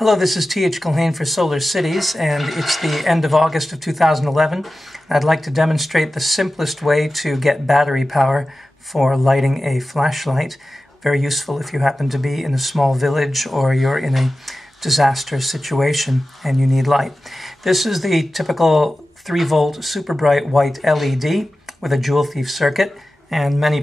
Hello, this is T.H. Culhane for Solar Cities, and it's the end of August of 2011. I'd like to demonstrate the simplest way to get battery power for lighting a flashlight. Very useful if you happen to be in a small village or you're in a disaster situation and you need light. This is the typical 3 volt super bright white LED with a joule thief circuit, and many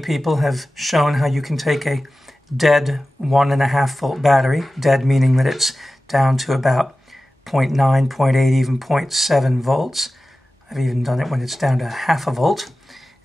people have shown how you can take a dead one and a half volt battery, dead meaning that it's down to about 0.9, 0.8, even 0.7 volts. I've even done it when it's down to half a volt.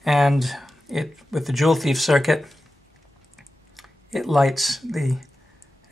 And it with the Joule Thief circuit, it lights the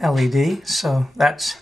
LED. So that's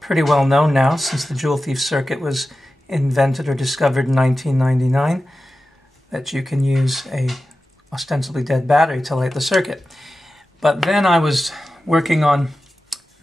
pretty well known now since the Joule Thief circuit was invented or discovered in 1999 that you can use a ostensibly dead battery to light the circuit. But then I was working on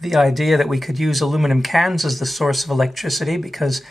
the idea that we could use aluminum cans as the source of electricity because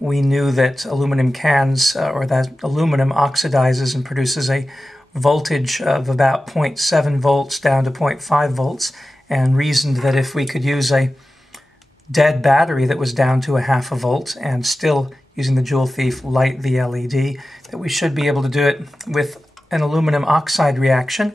we knew that aluminum cans uh, or that aluminum oxidizes and produces a voltage of about 0.7 volts down to 0.5 volts and reasoned that if we could use a dead battery that was down to a half a volt and still using the Joule Thief light the LED that we should be able to do it with an aluminum oxide reaction.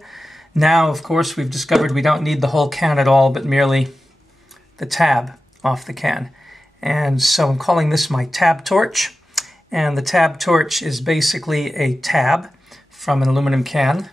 Now, of course, we've discovered we don't need the whole can at all, but merely the tab off the can. And so I'm calling this my tab torch. And the tab torch is basically a tab from an aluminum can,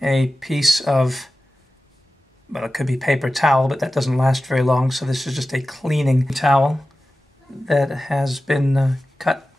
a piece of, well, it could be paper towel, but that doesn't last very long. So this is just a cleaning towel that has been uh, cut.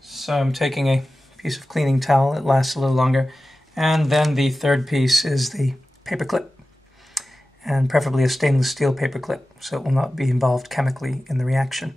So I'm taking a piece of cleaning towel. It lasts a little longer. And then the third piece is the paper clip and preferably a stainless steel paper clip so it will not be involved chemically in the reaction.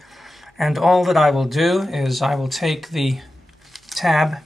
And all that I will do is I will take the tab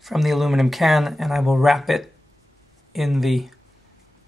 from the aluminum can and I will wrap it in the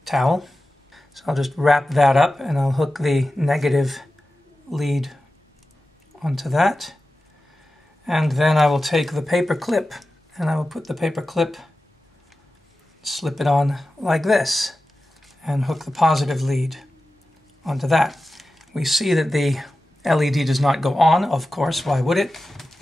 towel. So I'll just wrap that up and I'll hook the negative lead onto that. And then I will take the paper clip and I will put the paper clip, slip it on like this and hook the positive lead onto that. We see that the LED does not go on, of course, why would it?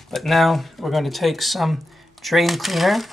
But now we're going to take some drain cleaner,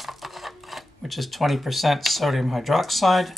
which is 20% sodium hydroxide,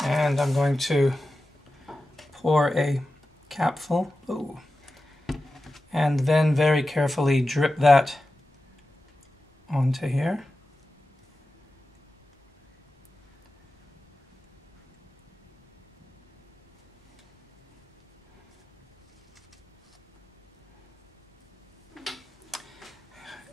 and I'm going to pour a capful, ooh, and then very carefully drip that onto here.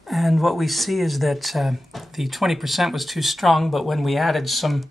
And what we see is that uh, the 20% was too strong, but when we added some,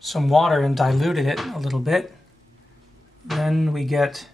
some water and diluted it a little bit, then we get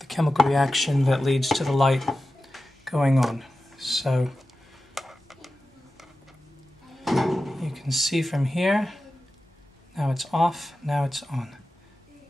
the chemical reaction that leads to the light going on. So you can see from here, now it's off, now it's on.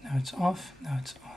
Now it's off, now it's on.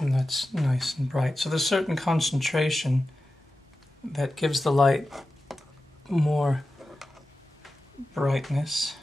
And that's nice and bright. So there's certain concentration that gives the light more brightness.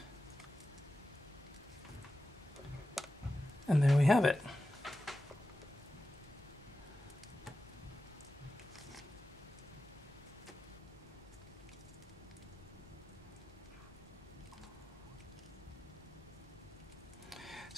And there we have it.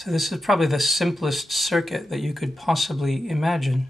This is probably the simplest circuit that you could possibly imagine.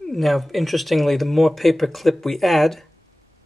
Now, interestingly, the more paper clip we add,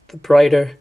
the brighter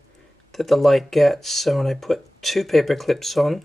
that the light gets. So when I put two paper clips on,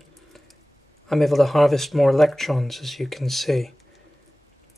I'm able to harvest more electrons, as you can see.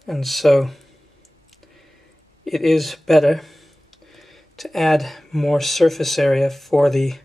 And so it is better to add more surface area for the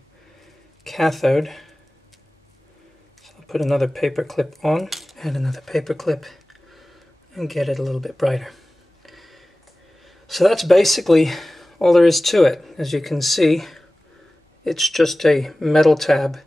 cathode. So I'll put another paper clip on, and another paper clip, and get it a little bit brighter. So that's basically all there is to it. As you can see, It's just a metal tab.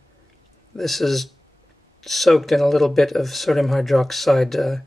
This is soaked in a little bit of sodium hydroxide uh,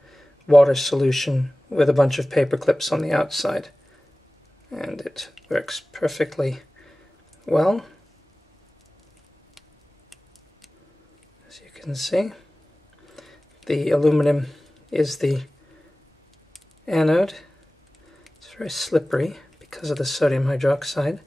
water solution with a bunch of paper clips on the outside. And it works perfectly well. As you can see, the aluminum is the anode. It's very slippery because of the sodium hydroxide.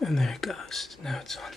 And there it goes. Now it's on.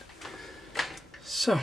So,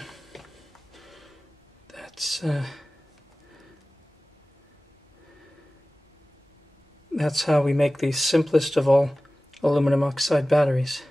that's uh, that's how we make the simplest of all aluminum oxide batteries.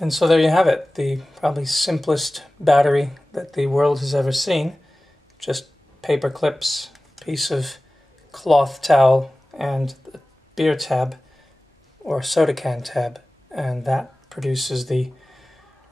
And so there you have it, the probably simplest battery that the world has ever seen. Just paper clips, piece of cloth towel, and beer tab or soda can tab, and that produces the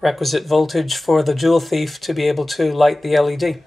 requisite voltage for the joule Thief to be able to light the LED.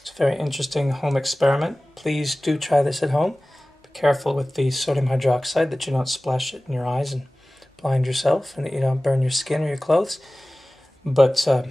It's a very interesting home experiment. Please do try this at home. Be careful with the sodium hydroxide that you don't splash it in your eyes and blind yourself and that you don't burn your skin or your clothes. But, uh,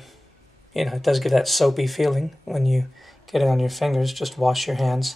you know, it does give that soapy feeling when you get it on your fingers. Just wash your hands.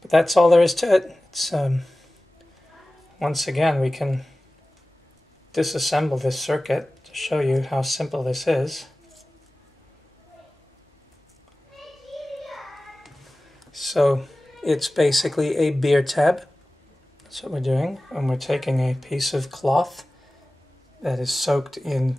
But that's all there is to it. It's, um, once again, we can disassemble this circuit show you how simple this is. So it's basically a beer tab. That's what we're doing. And we're taking a piece of cloth that is soaked in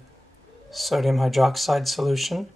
sodium hydroxide solution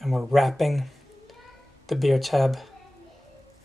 and we're wrapping the beer tab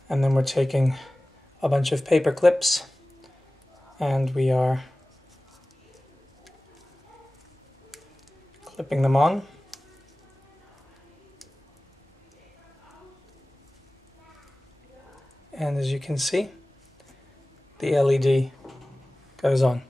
and then we're taking a bunch of paper clips and we are clipping them on. And as you can see, the LED goes on.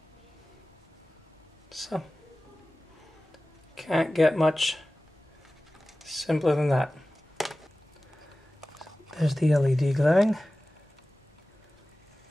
So, can't get much simpler than that. There's the LED glowing.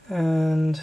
And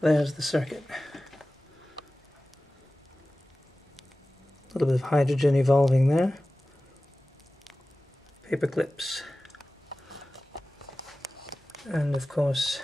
there's the circuit. A little bit of hydrogen evolving there. Paper clips. And of course,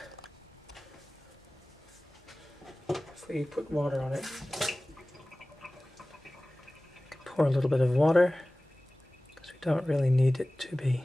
if we put water on it, pour a little bit of water because we don't really need it to be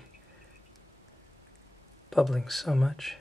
bubbling so much.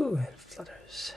Ooh, it flutters.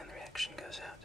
And the reaction goes out.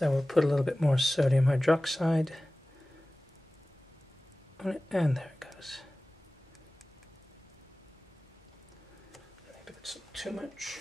So we'll put a little bit more sodium hydroxide on it, and there it goes. Maybe that's not too much.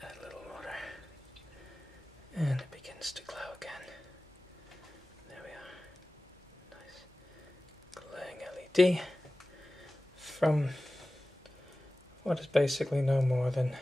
Add a little water, and it begins to glow again. There we are. Nice glowing LED from what is basically no more than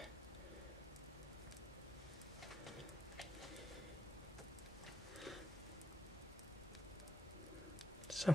So.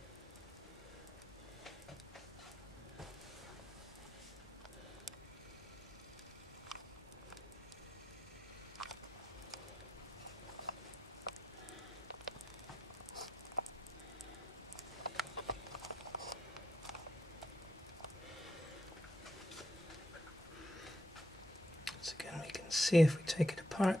Again, we can see if we take it apart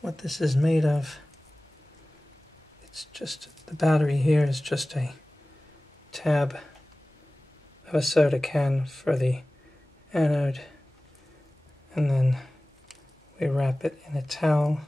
what this is made of. It's just the battery here is just a tab of a soda can for the anode and then we wrap it in a towel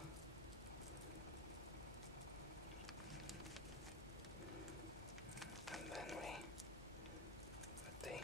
and then we put the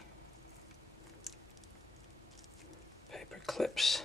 paper clips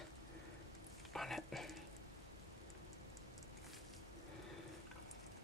on it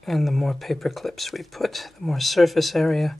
And the more paper clips we put, the more surface area,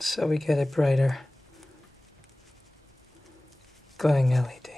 so we get a brighter glowing LED.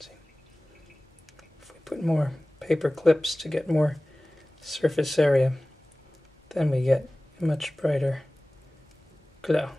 See. If we put more paper clips to get more surface area, then we get a much brighter glow.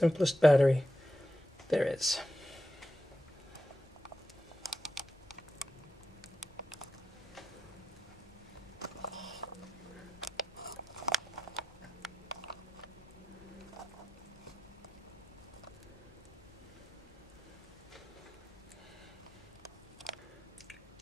Simplest battery there is.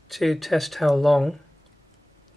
To test how long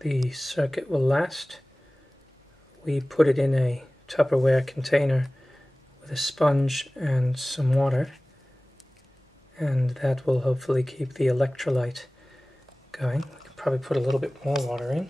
the circuit will last, we put it in a Tupperware container a sponge and some water and that will hopefully keep the electrolyte going. We probably put a little bit more water in.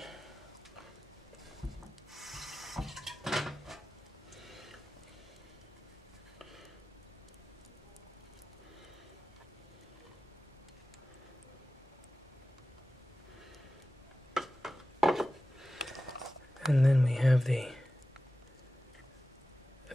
And then we have the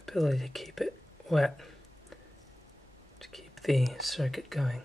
ability to keep it wet to keep the circuit going.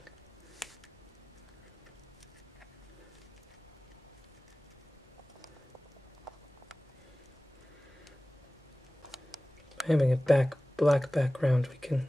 By having a back black background we can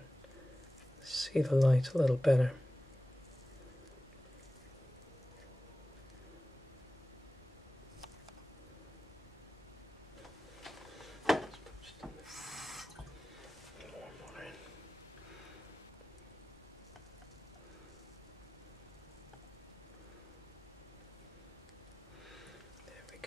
see the light a little better.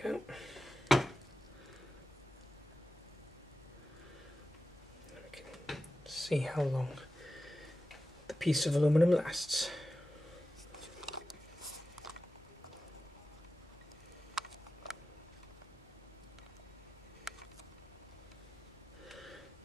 go. We can see how long the piece of aluminum lasts.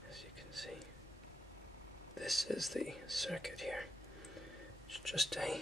As you can see, this is the circuit here. It's just a